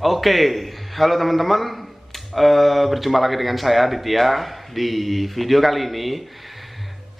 Oke, halo teman-teman. Eh, berjumpa lagi dengan saya Ditya. Di video kali ini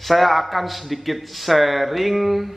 saya akan sedikit sharing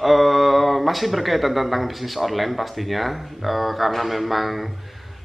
eh, masih berkaitan tentang bisnis online pastinya Eh, karena memang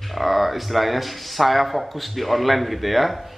eh, istilahnya saya fokus di online gitu ya.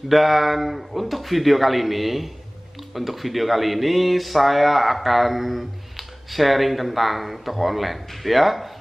Dan untuk video kali ini, untuk video kali ini saya akan sharing tentang toko online gitu ya.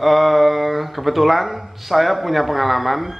Eh, kebetulan saya punya pengalaman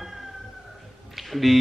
di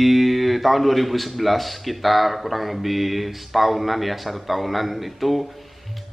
tahun 2011 sekitar kurang lebih setahunan ya satu tahunan itu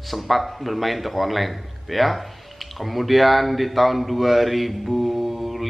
sempat bermain toko online gitu ya. Kemudian di tahun 2015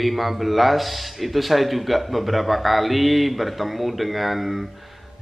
itu saya juga beberapa kali bertemu dengan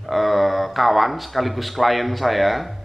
eh, kawan sekaligus klien saya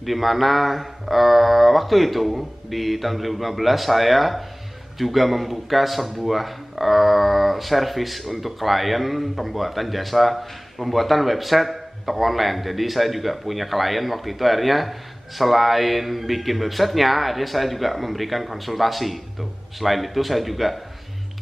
di mana eh, waktu itu di tahun 2015 saya juga membuka sebuah eh, service untuk klien pembuatan jasa pembuatan website toko online. Jadi saya juga punya klien waktu itu akhirnya selain bikin websitenya, akhirnya saya juga memberikan konsultasi. Itu. Selain itu saya juga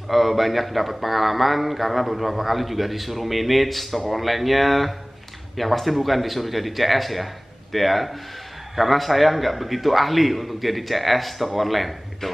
eh, banyak dapat pengalaman karena beberapa kali juga disuruh manage toko online-nya. Yang pasti bukan disuruh jadi CS ya, gitu ya. Karena saya nggak begitu ahli untuk jadi CS toko online gitu.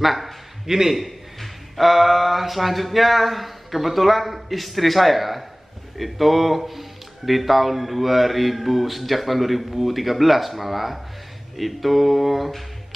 Nah, gini eh, selanjutnya kebetulan istri saya itu di tahun 2000 sejak tahun 2013 malah itu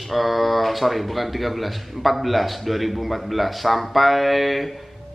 eh, sorry bukan 13 14 2014 sampai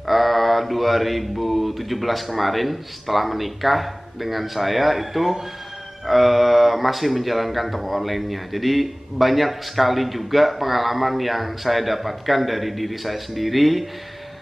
eh, 2017 kemarin setelah menikah dengan saya itu eh, masih menjalankan toko online-nya. Jadi banyak sekali juga pengalaman yang saya dapatkan dari diri saya sendiri,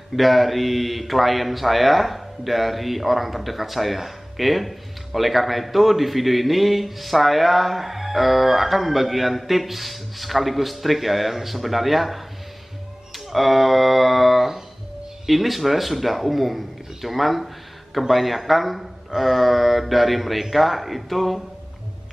dari klien saya, dari orang terdekat saya. Oke. Oleh karena itu di video ini saya eh, akan membagikan tips sekaligus trik ya yang sebenarnya eh, ini sebenarnya sudah umum gitu. Cuman kebanyakan eh, dari mereka itu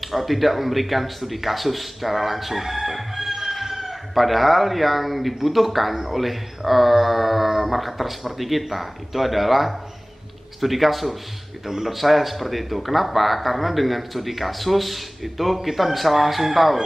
tidak memberikan studi kasus secara langsung. Gitu. Padahal yang dibutuhkan oleh eh, marketer seperti kita itu adalah studi kasus. Gitu. Menurut saya seperti itu. Kenapa? Karena dengan studi kasus itu kita bisa langsung tahu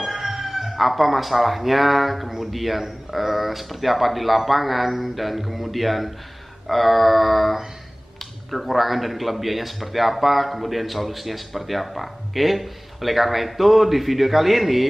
apa masalahnya, kemudian eh, seperti apa di lapangan dan kemudian eh, kekurangan dan kelebihannya seperti apa, kemudian solusinya seperti apa. Oke. Oleh karena itu, di video kali ini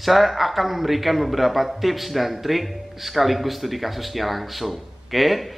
saya akan memberikan beberapa tips dan trik sekaligus studi kasusnya langsung. Oke.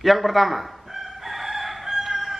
Yang pertama,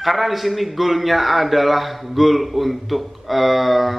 karena di sini goalnya adalah goal untuk eh,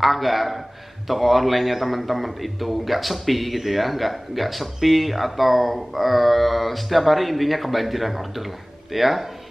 agar toko online-nya teman-teman itu nggak sepi gitu ya, nggak nggak sepi atau eh, setiap hari intinya kebanjiran order lah, gitu ya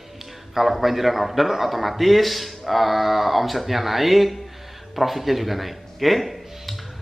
kalau kebanjiran order otomatis uh, omsetnya naik profitnya juga naik oke?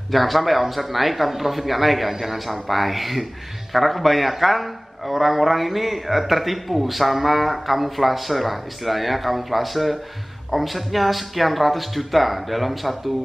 Jangan sampai omset naik tapi profit nggak naik ya jangan sampai. Karena kebanyakan orang-orang ini uh, tertipu sama kamuflase lah istilahnya kamuflase omsetnya sekian ratus juta dalam satu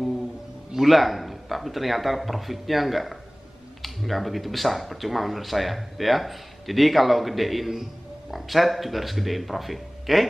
bulan tapi ternyata profitnya nggak nggak begitu besar percuma menurut saya ya. Jadi kalau gedein omset juga harus gedein profit okay?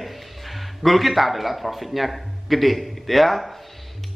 goal kita adalah profitnya gede, gitu ya.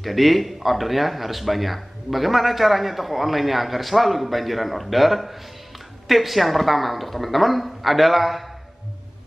Jadi ordernya harus banyak. Bagaimana caranya toko online-nya agar selalu kebanjiran order? Tips yang pertama untuk teman-teman adalah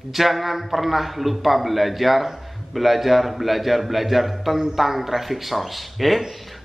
jangan pernah lupa belajar, belajar, belajar, belajar tentang traffic source. Oke, okay?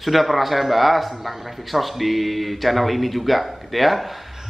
sudah pernah saya bahas tentang traffic source di channel ini juga, gitu ya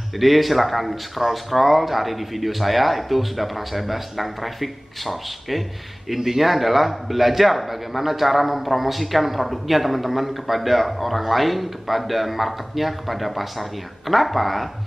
jadi silakan scroll scroll cari di video saya itu sudah pernah saya bahas tentang traffic source. Oke, okay? intinya adalah belajar bagaimana cara mempromosikan produknya teman-teman kepada orang lain, kepada marketnya, kepada pasarnya. Kenapa?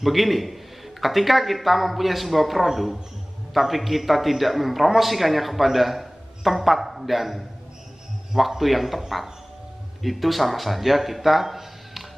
Begini, ketika kita mempunyai sebuah produk, tapi kita tidak mempromosikannya kepada tempat dan waktu yang tepat, itu sama saja kita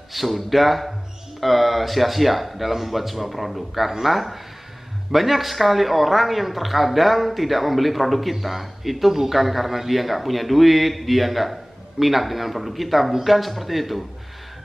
sudah sia-sia uh, dalam membuat sebuah produk. Karena banyak sekali orang yang terkadang tidak membeli produk kita. Itu bukan karena dia nggak punya duit dia nggak minat dengan produk kita. Bukan seperti itu.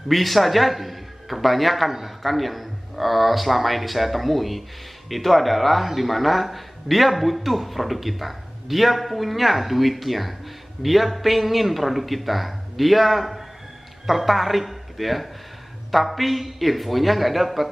Bisa jadi kebanyakan bahkan yang uh, selama ini saya temui itu adalah di mana dia butuh produk kita. Dia punya duitnya. Dia pengen produk kita. Dia tertarik gitu ya tapi infonya nggak dapet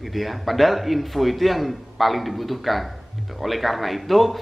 gitu ya. Padahal info itu yang paling dibutuhkan gitu. oleh karena itu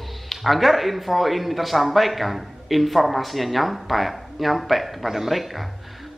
agar info ini tersampaikan informasinya nyampe nyampe kepada mereka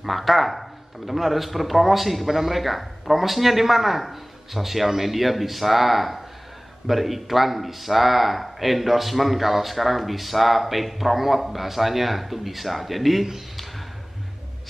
maka teman-teman harus berpromosi kepada mereka. Promosinya di mana? Sosial media bisa beriklan bisa endorsement kalau sekarang bisa paid promote bahasanya itu bisa. Jadi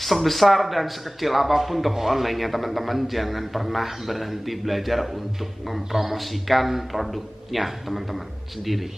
sebesar dan sekecil apa pun toko online-nya teman-teman. Jangan pernah berhenti belajar untuk mempromosikan produknya teman-teman sendiri.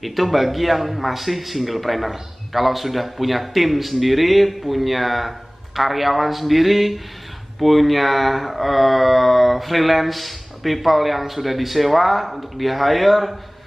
Itu bagi yang masih single planner. Kalau sudah punya tim sendiri punya karyawan sendiri punya uh, freelance people yang sudah disewa untuk di hire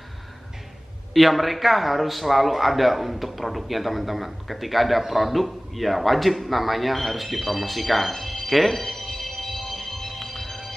ya mereka harus selalu ada untuk produknya teman-teman. Ketika ada produk ya wajib namanya harus dipromosikan. Oke?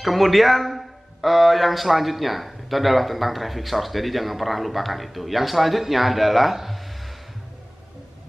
Kemudian uh, yang selanjutnya itu adalah tentang traffic source. Jadi jangan pernah lupakan itu. Yang selanjutnya adalah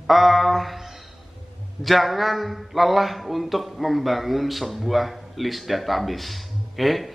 uh, jangan lelah untuk membangun sebuah list database. Oke,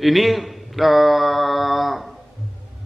ini uh,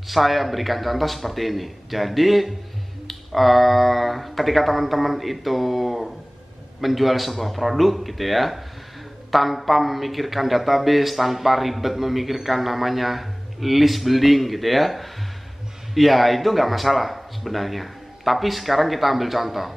saya berikan contoh seperti ini. Jadi uh, ketika teman-teman itu menjual sebuah produk, gitu ya, tanpa memikirkan database, tanpa ribet memikirkan namanya list building, gitu ya, ya itu nggak masalah sebenarnya. Tapi sekarang kita ambil contoh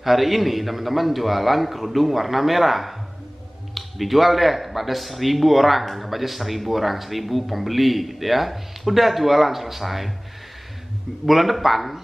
hari ini teman-teman jualan kerudung warna merah dijual deh kepada seribu orang anggap aja seribu orang seribu pembeli gitu ya. Udah jualan selesai. Bulan depan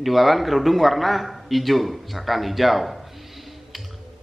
jualan kerudung warna hijau misalkan hijau.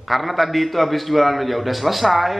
Karena tadi itu habis jualan aja udah selesai.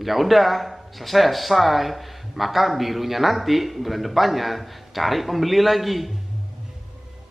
Ya udah selesai selesai maka birunya nanti bulan depannya cari pembeli lagi.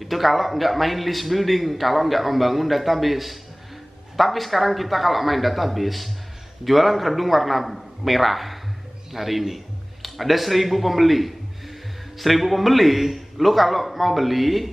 Itu kalau nggak main list building, kalau nggak membangun database. Tapi sekarang kita kalau main database, jualan kerudung warna merah hari ini. Ada seribu pembeli. Seribu pembeli, lu kalau mau beli,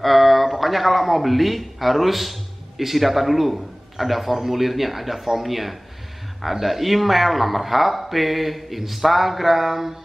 uh, pokoknya kalau mau beli harus isi data dulu. Ada formulirnya, ada formnya. Ada email, nomor HP, Instagram,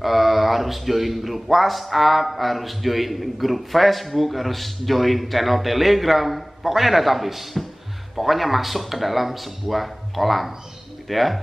uh, harus join grup WhatsApp, harus join grup Facebook, harus join channel Telegram, pokoknya database. Pokoknya masuk ke dalam sebuah kolam, gitu ya.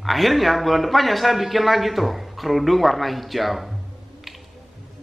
Akhirnya bulan depannya saya bikin lagi tuh kerudung warna hijau.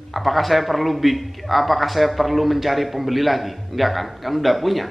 Apakah saya perlu bik, apakah saya perlu mencari pembeli lagi? Enggak kan? Kan udah punya.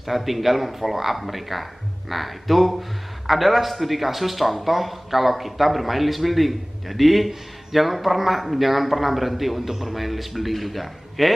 Saya tinggal memfollow up mereka. Nah, itu adalah studi kasus contoh kalau kita bermain list building. Jadi jangan pernah jangan pernah berhenti untuk bermain list building juga. Oke?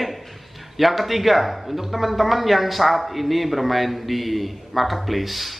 Yang ketiga, untuk teman-teman yang saat ini bermain di marketplace,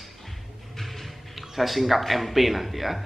saya singkat MP nanti ya.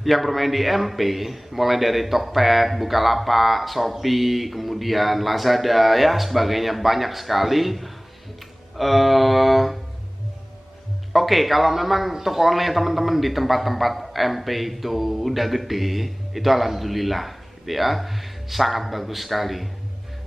Yang bermain di MP, mulai dari Tokped, Bukalapak, Shopee, kemudian Lazada ya sebagainya banyak sekali. Uh, Oke, okay, kalau memang toko online teman-teman di tempat-tempat MP itu udah gede, itu alhamdulillah, gitu ya, sangat bagus sekali.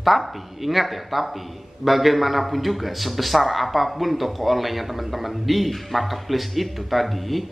Tapi ingat ya, tapi bagaimanapun juga sebesar apa pun toko online-nya teman-teman di marketplace itu tadi,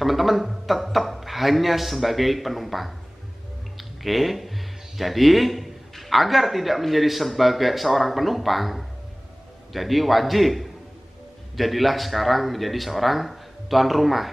teman-teman tetap hanya sebagai penumpang. Oke, jadi agar tidak menjadi sebagai seorang penumpang, jadi wajib jadilah sekarang menjadi seorang tuan rumah.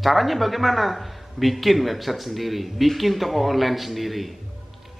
Caranya bagaimana? Bikin website sendiri, bikin toko online sendiri.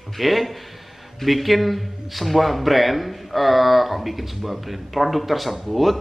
Oke? Okay? Bikin sebuah brand, uh, kok bikin sebuah brand, produk tersebut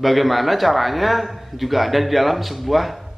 bagaimana caranya juga ada di dalam sebuah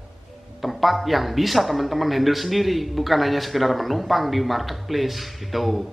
tempat yang bisa teman-teman handle sendiri, bukan hanya sekedar menumpang di marketplace gitu.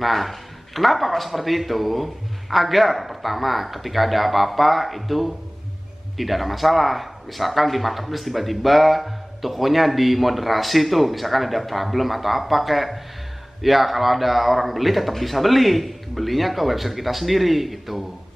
Nah, kenapa kok seperti itu? agar pertama ketika ada apa-apa itu tidak ada masalah misalkan di marketplace tiba-tiba tokonya dimoderasi tuh misalkan ada problem atau apa kayak ya kalau ada orang beli tetap bisa beli belinya ke website kita sendiri gitu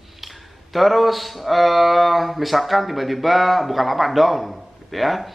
Terus uh, misalkan tiba-tiba bukan apa down gitu ya.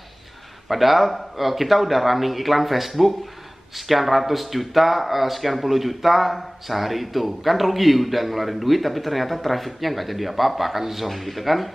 Padahal uh, kita udah running iklan Facebook sekian ratus juta, uh, sekian puluh juta sehari itu. Kan rugi udah ngeluarin duit tapi ternyata trafficnya nggak jadi apa-apa kan zong gitu kan.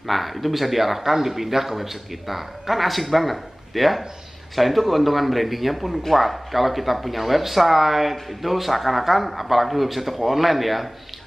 Nah, itu bisa diarahkan dipindah ke website kita. Kan asik banget gitu ya. Selain itu keuntungan brandingnya pun kuat. Kalau kita punya website itu seakan-akan apalagi website toko online ya,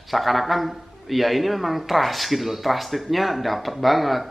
seakan-akan ya ini memang trust gitu loh. Trustednya dapat banget.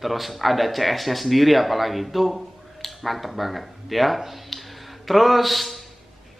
Terus ada CS-nya sendiri apalagi itu mantep banget ya. Terus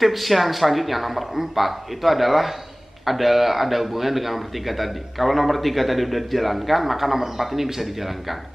tips yang selanjutnya nomor 4 itu adalah ada ada hubungannya dengan nomor 3 tadi. Kalau nomor 3 tadi udah dijalankan maka nomor 4 ini bisa dijalankan.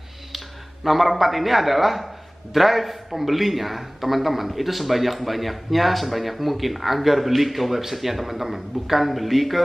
Nomor 4 ini adalah drive pembelinya teman-teman itu sebanyak-banyaknya sebanyak mungkin agar beli ke websitenya teman-teman bukan beli ke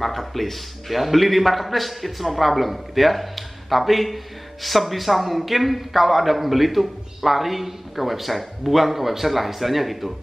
marketplace ya. Beli di marketplace it's no problem gitu ya. Tapi sebisa mungkin kalau ada pembeli itu lari ke website buang ke website lah istilahnya gitu.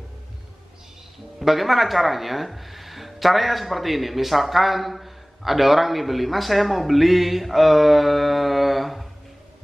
Bagaimana caranya? Caranya seperti ini misalkan ada orang nih beli mas saya mau beli uh,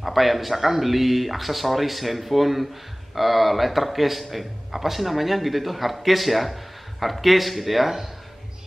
apa ya misalkan beli aksesoris handphone uh, letter case eh, apa sih namanya gitu itu? Hard case ya. Hard case gitu ya.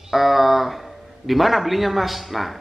Uh, di mana belinya mas? Nah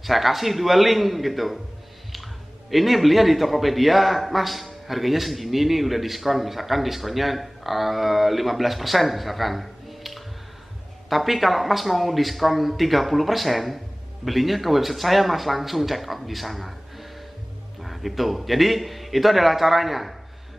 saya kasih dua link gitu. Ini belinya di Tokopedia mas. Harganya segini nih udah diskon. Misalkan diskonnya uh, eh, 15% misalkan. Tapi kalau mas mau diskon 30% belinya ke website saya mas. Langsung check out di sana gitu. Jadi itu adalah caranya.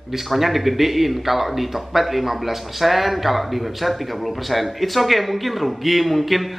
Diskonnya digedein. Kalau di Tokped 15% kalau di website 30% it's okay mungkin rugi mungkin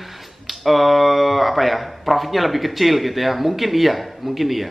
uh, apa ya profitnya lebih kecil gitu ya. Mungkin iya mungkin iya.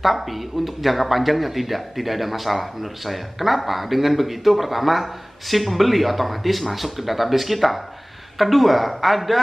Tapi untuk jangka panjangnya tidak tidak ada masalah menurut saya. Kenapa? Dengan begitu pertama si pembeli otomatis masuk ke database kita. Kedua ada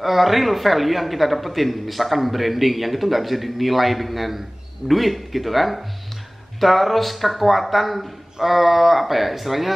uh, real value yang kita dapetin. Misalkan branding yang itu nggak bisa dinilai dengan duit gitu kan terus kekuatan uh, apa ya istilahnya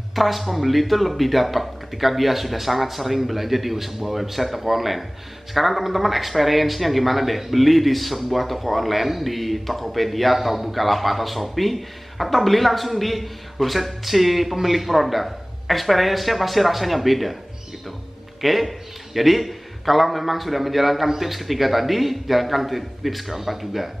trust pembeli itu lebih dapat ketika dia sudah sangat sering belanja di sebuah website toko online. Sekarang teman-teman experience-nya gimana deh? Beli di sebuah toko online di Tokopedia atau Bukalapak atau Shopee atau beli langsung di website si pemilik produk. Experience-nya pasti rasanya beda gitu. Oke. Jadi kalau memang sudah menjalankan tips ketiga tadi, jalankan tips keempat juga.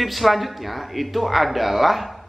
Tips selanjutnya itu adalah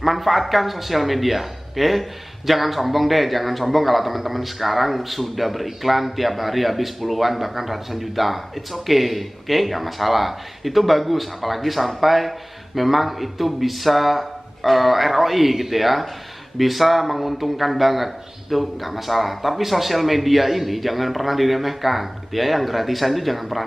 manfaatkan sosial media. Oke jangan sombong deh, jangan sombong kalau teman-teman sekarang sudah beriklan tiap hari habis puluhan bahkan ratusan juta. It's okay, oke, okay? nggak masalah. Itu bagus, apalagi sampai memang itu bisa uh, eh, ROI gitu ya, bisa menguntungkan banget. Itu nggak masalah. Tapi sosial media ini jangan pernah diremehkan, gitu ya. Yang gratisan itu jangan pernah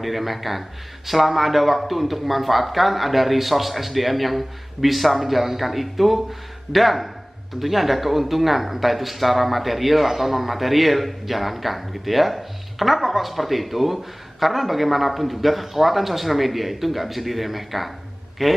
diremehkan. Selama ada waktu untuk memanfaatkan, ada resource SDM yang bisa menjalankan itu dan tentunya ada keuntungan entah itu secara material atau non material jalankan gitu ya kenapa kok seperti itu karena bagaimanapun juga kekuatan sosial media itu nggak bisa diremehkan oke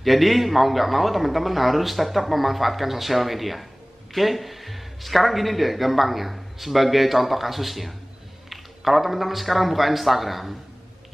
jadi mau nggak mau teman-teman harus tetap memanfaatkan sosial media. Oke? Sekarang gini deh gampangnya. Sebagai contoh kasusnya. Kalau teman-teman sekarang buka Instagram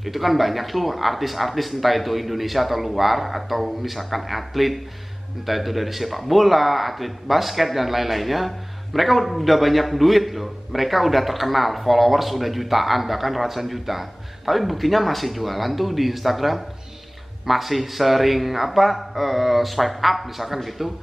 itu kan banyak tuh artis-artis entah itu Indonesia atau luar atau misalkan atlet entah itu dari sepak bola, atlet basket dan lain-lainnya, mereka udah banyak duit loh. Mereka udah terkenal, followers udah jutaan bahkan ratusan juta. Tapi buktinya masih jualan tuh di Instagram, masih sering apa uh, swipe up misalkan gitu.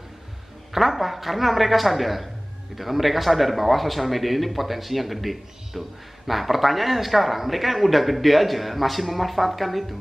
Kenapa? Karena mereka sadar, gitu kan? Mereka sadar bahwa sosial media ini potensinya gede. Gitu. Nah pertanyaannya sekarang, mereka yang udah gede aja masih memanfaatkan itu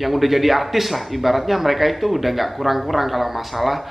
yang udah jadi artis lah ibaratnya mereka itu udah nggak kurang-kurang kalau masalah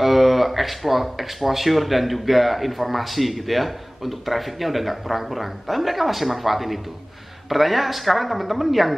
uh, exposure dan juga informasi gitu ya untuk trafficnya udah nggak kurang-kurang tapi mereka masih manfaatin itu pertanyaan sekarang teman-teman yang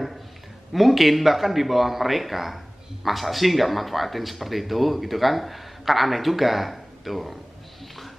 mungkin bahkan di bawah mereka masa sih nggak manfaatin seperti itu gitu kan kan aneh juga tuh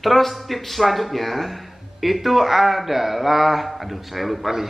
terus tips selanjutnya itu adalah aduh saya lupa nih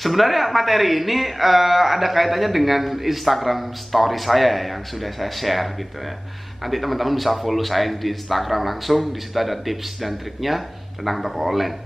Sebenarnya materi ini uh, ada kaitannya dengan Instagram story saya yang sudah saya share gitu ya. Nanti teman-teman bisa follow saya di Instagram langsung. Di situ ada tips dan triknya tentang toko online.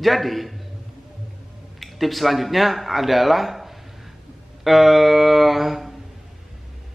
Jadi tips selanjutnya adalah uh,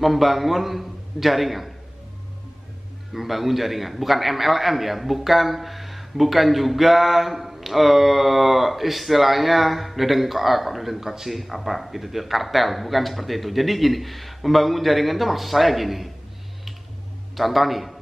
membangun jaringan. Membangun jaringan. Bukan MLM ya bukan bukan juga uh, istilahnya dedengkot ah, kok dedengkot sih? Apa gitu tuh kartel. Bukan seperti itu. Jadi gini membangun jaringan itu maksud saya gini. Contoh nih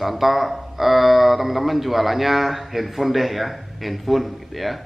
contoh uh, teman-teman jualannya handphone deh ya handphone gitu ya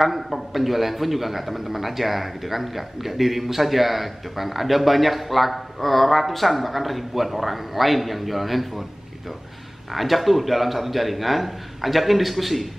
kan penjual handphone juga nggak teman-teman aja gitu kan. Nggak nggak dirimu saja gitu kan. Ada banyak uh, ratusan bahkan ribuan orang lain yang jualan handphone gitu. Nah, ajak tuh dalam satu jaringan ajakin diskusi.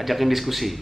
Ajakin diskusi.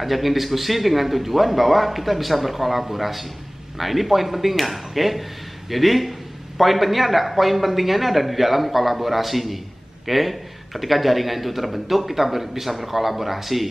Ajakin diskusi dengan tujuan bahwa kita bisa berkolaborasi. Nah ini poin pentingnya oke? Okay? jadi poin pentingnya ada poin pentingnya ini ada di dalam kolaborasi ini oke? Okay? ketika jaringan itu terbentuk kita ber, bisa berkolaborasi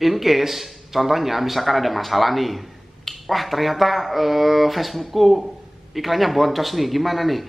in case contohnya misalkan ada masalah nih. Wah ternyata uh, Facebookku iklannya boncos nih gimana nih?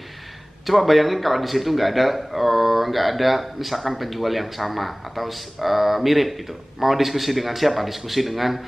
Coba bayangin kalau di situ nggak ada uh, nggak ada misalkan penjual yang sama atau uh, mirip gitu. Mau diskusi dengan siapa? Diskusi dengan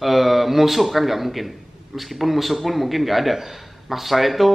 uh, musuh kan nggak mungkin. Meskipun musuh pun mungkin nggak ada. Maksud saya itu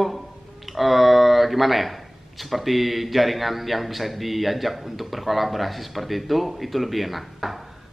uh, gimana ya? Seperti jaringan yang bisa diajak untuk berkolaborasi seperti itu itu lebih enak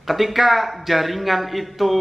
ketika jaringan itu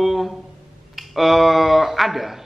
uh, ada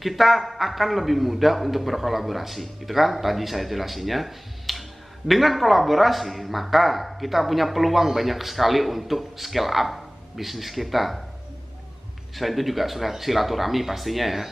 kita akan lebih mudah untuk berkolaborasi gitu kan? Tadi saya jelasinya dengan kolaborasi maka kita punya peluang banyak sekali untuk scale up bisnis kita. Selain itu juga sudah silaturahmi pastinya ya.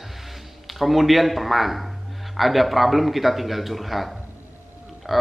Kemudian teman ada problem kita tinggal curhat. E,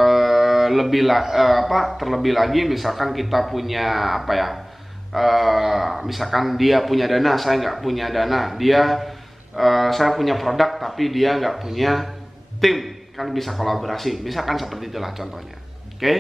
lebih la, e, apa terlebih lagi misalkan kita punya apa ya e, misalkan dia punya dana saya nggak punya dana. Dia uh, saya punya produk tapi dia nggak punya tim. Kan bisa kolaborasi. Misalkan seperti itulah contohnya. Oke? Okay?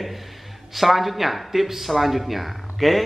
selanjutnya tips selanjutnya. Oke? Okay?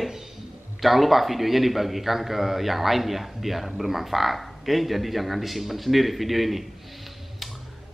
jangan lupa videonya dibagikan ke yang lain ya biar bermanfaat. Oke? Okay? jadi jangan disimpan sendiri video ini.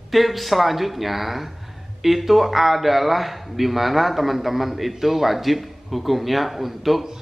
Tips selanjutnya itu adalah di mana teman-teman itu wajib hukumnya untuk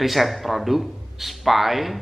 riset produk spy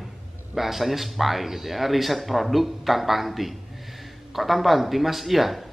bahasanya spy gitu ya. Riset produk tanpa henti kok tanpa henti mas? Iya.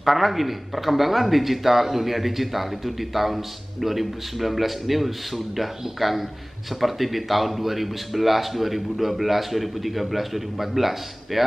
Karena gini perkembangan digital dunia digital itu di tahun 2019 ini sudah bukan seperti di tahun 2011 2012 2013 2014 ya.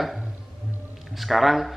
Sekarang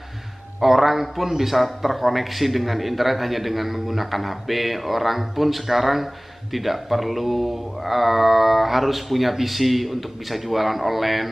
orang pun bisa terkoneksi dengan internet hanya dengan menggunakan HP orang pun sekarang tidak perlu uh, harus punya PC untuk bisa jualan online.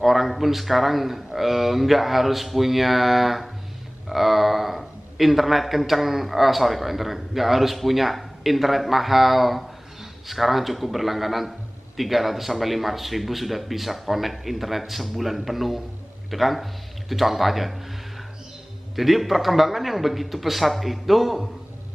Orang pun sekarang uh, nggak harus punya uh, internet kenceng uh, sorry kok internet nggak harus punya internet mahal. Sekarang cukup berlangganan 300 sampai 500 ribu sudah bisa connect internet sebulan penuh itu kan? Itu contoh aja. Jadi perkembangan yang begitu pesat itu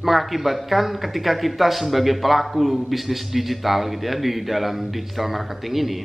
mengakibatkan ketika kita sebagai pelaku bisnis digital gitu ya di dalam digital marketing ini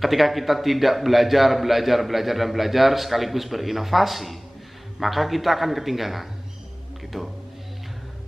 ketika kita tidak belajar belajar belajar dan belajar sekaligus berinovasi maka kita akan ketinggalan gitu.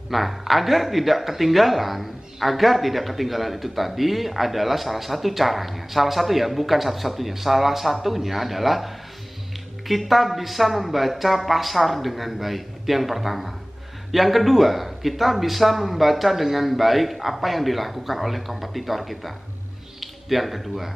Nah agar tidak ketinggalan agar tidak ketinggalan itu tadi adalah salah satu caranya. Salah satu ya bukan satu-satunya. Salah satunya adalah kita bisa membaca pasar dengan baik. Itu yang pertama yang kedua, kita bisa membaca dengan baik apa yang dilakukan oleh kompetitor kita. Itu yang kedua.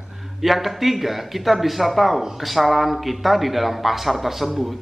Yang ketiga, kita bisa tahu kesalahan kita di dalam pasar tersebut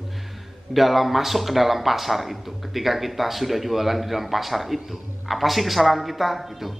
dalam masuk ke dalam pasar itu. Ketika kita sudah jualan di dalam pasar itu, apa sih kesalahan kita gitu.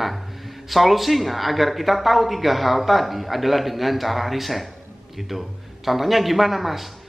Nah, solusinya agar kita tahu tiga hal tadi adalah dengan cara riset gitu. Contohnya gimana, Mas?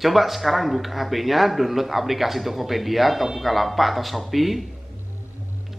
Coba sekarang buka HP-nya, download aplikasi Tokopedia atau Bukalapak atau Shopee.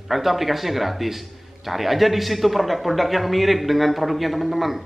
Karena itu aplikasinya gratis. Cari aja di situ produk-produk yang mirip dengan produknya teman-teman.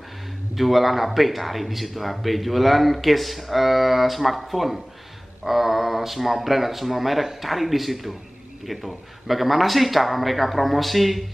Jualan HP, cari di situ HP. Jualan case uh, smartphone, uh, semua brand atau semua merek, cari di situ. Gitu. Bagaimana sih cara mereka promosi?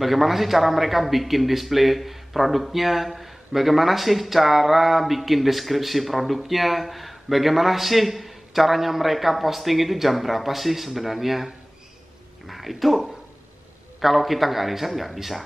Bagaimana sih cara mereka bikin display produknya? Bagaimana sih cara bikin deskripsi produknya? Bagaimana sih caranya mereka posting itu jam berapa sih sebenarnya? Nah itu kalau kita nggak riset nggak bisa.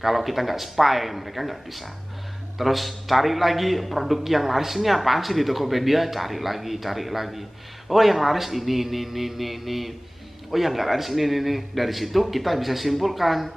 Kalau kita nggak spy mereka nggak bisa. Terus cari lagi produk yang laris. Ini apaan sih di Tokopedia? Cari lagi cari lagi. Oh yang laris ini ini ini ini, ini. oh yang nggak laris ini ini ini. Dari situ kita bisa simpulkan.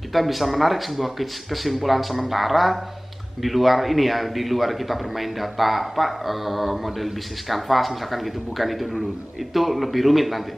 Kita bisa menarik sebuah kesimpulan sementara di luar ini ya di luar kita bermain data apa uh, model bisnis canvas misalkan gitu bukan itu dulu. Itu lebih rumit nanti.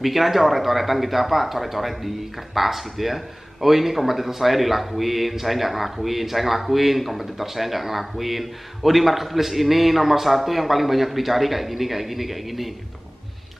Bikin aja oret-oretan gitu apa coret-coret di kertas gitu ya. Oh ini kompetitor saya dilakuin saya nggak ngelakuin saya ngelakuin kompetitor saya nggak ngelakuin. Oh di marketplace ini nomor satu yang paling banyak dicari kayak gini kayak gini kayak gini gitu.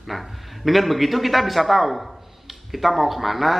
Nah dengan begitu kita bisa tahu kita mau ke mana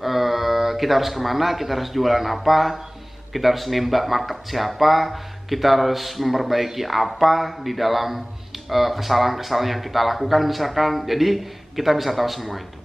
uh, kita harus ke mana kita harus jualan apa kita harus nembak market siapa kita harus memperbaiki apa di dalam uh, kesalahan-kesalahan yang kita lakukan misalkan. Jadi kita bisa tahu semua itu.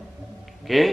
Oke? Okay?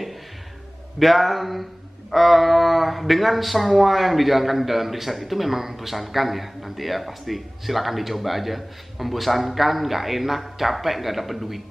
dan uh, dengan semua yang dijalankan dalam riset itu memang membosankan ya. Nanti ya pasti silakan dicoba aja. Membosankan nggak enak capek nggak dapet duit.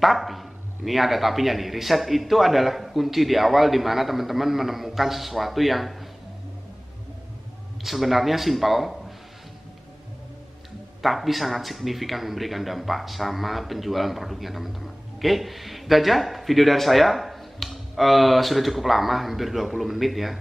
Tapi ini ada tapinya nih. Riset itu adalah kunci di awal di mana teman-teman menemukan sesuatu yang sebenarnya simpel tapi sangat signifikan memberikan dampak sama penjualan produknya teman-teman. Oke, itu aja video dari saya. Uh, sudah cukup lama, hampir 20 menit ya.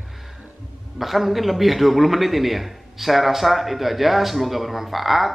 Bahkan mungkin lebih ya 20 menit ini ya. Saya rasa itu aja, semoga bermanfaat.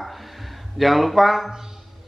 Jangan lupa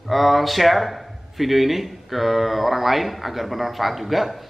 uh, share video ini ke orang lain agar bermanfaat juga.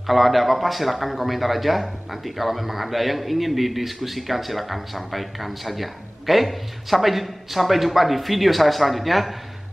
Kalau ada apa-apa silahkan komentar aja. Nanti kalau memang ada yang ingin didiskusikan silahkan sampaikan saja. Oke, sampai sampai jumpa di video saya selanjutnya.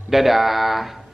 Dadah.